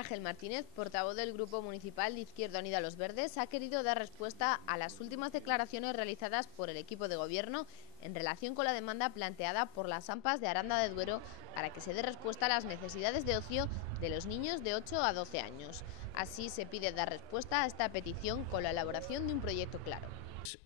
Ángel Martínez, portavoz del Grupo Municipal de Izquierda Unida Los Verdes, ha querido dar respuesta a las últimas declaraciones realizadas por el equipo de gobierno en relación con la demanda planteada por las AMPAs de Aranda de Duero para que se dé respuesta a las necesidades de ocio de los niños de 8 a 12 años. Así se pide dar respuesta a esta petición con la elaboración de un proyecto claro.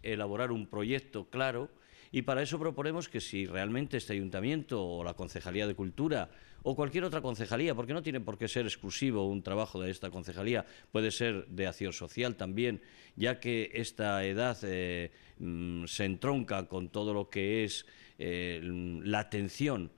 Elaborar un proyecto claro y para eso proponemos que si realmente este ayuntamiento o la Concejalía de Cultura o cualquier otra concejalía, porque no tiene por qué ser exclusivo un trabajo de esta concejalía, puede ser de acción social también, ya que esta edad eh, mm, se entronca con todo lo que es eh, la atención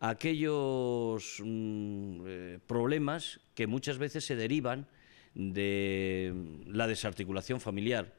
a aquellos mm, eh, problemas que muchas veces se derivan de la desarticulación familiar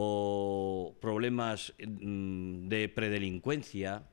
o problemas mm, de predelincuencia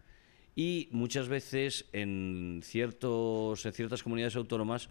y muchas veces en, ciertos, en ciertas comunidades autónomas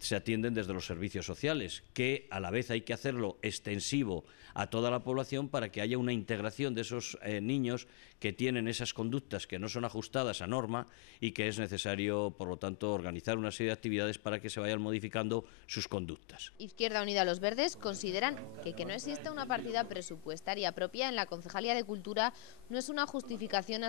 se atienden desde los servicios sociales, que a la vez hay que hacerlo extensivo a toda la población para que haya una integración de esos eh, niños que tienen esas conductas que no son ajustadas a norma y que es necesario, por lo tanto, organizar una serie de actividades para que se vayan modificando sus conductas. Izquierda Unida Los Verdes consideran que que no exista una partida presupuestaria propia en la Concejalía de Cultura no es una justificación a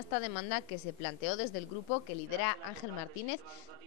esta demanda que se planteó desde el grupo que lidera Ángel Martínez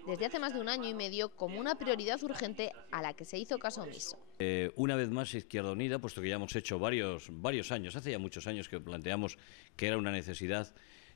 desde hace más de un año y medio como una prioridad urgente a la que se hizo caso omiso. Eh, una vez más, Izquierda Unida, puesto que ya hemos hecho varios, varios años, hace ya muchos años que planteamos que era una necesidad,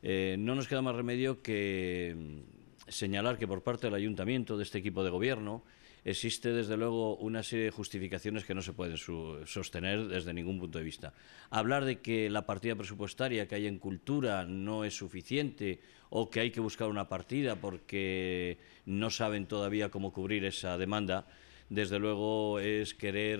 eh, no nos queda más remedio que mm, señalar que por parte del Ayuntamiento, de este equipo de gobierno, existe desde luego una serie de justificaciones que no se pueden sostener desde ningún punto de vista. Hablar de que la partida presupuestaria que hay en cultura no es suficiente o que hay que buscar una partida porque no saben todavía cómo cubrir esa demanda, desde luego es querer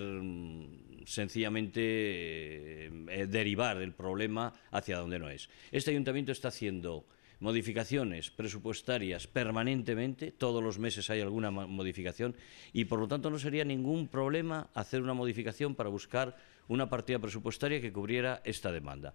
mm, sencillamente eh, derivar el problema hacia donde no es. Este ayuntamiento está haciendo modificaciones presupuestarias permanentemente, todos los meses hay alguna modificación y por lo tanto no sería ningún problema hacer una modificación para buscar una partida presupuestaria que cubriera esta demanda.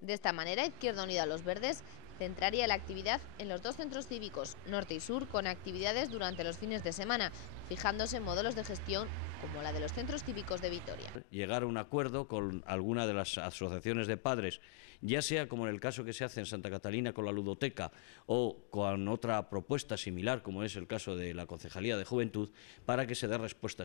De esta manera, Izquierda Unida Los Verdes centraría la actividad en los dos centros cívicos, norte y sur, con actividades durante los fines de semana, fijándose en modelos de gestión como la de los centros cívicos de Vitoria. Llegar a un acuerdo con alguna de las asociaciones de padres, ya sea como en el caso que se hace en Santa Catalina con la ludoteca o con otra propuesta similar como es el caso de la Concejalía de Juventud, para que se dé respuesta a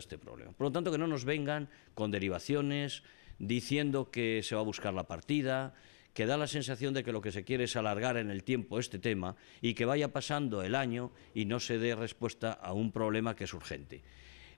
este problema. Por lo tanto, que no nos vengan con derivaciones, diciendo que se va a buscar la partida, que da la sensación de que lo que se quiere es alargar en el tiempo este tema y que vaya pasando el año y no se dé respuesta a un problema que es urgente.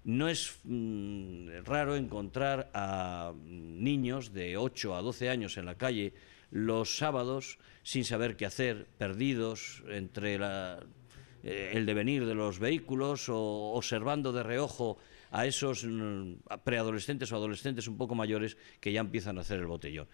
No es mm, raro encontrar a niños de 8 a 12 años en la calle los sábados sin saber qué hacer, perdidos entre eh, el devenir de los vehículos o observando de reojo a esos mm, preadolescentes o adolescentes un poco mayores que ya empiezan a hacer el botellón.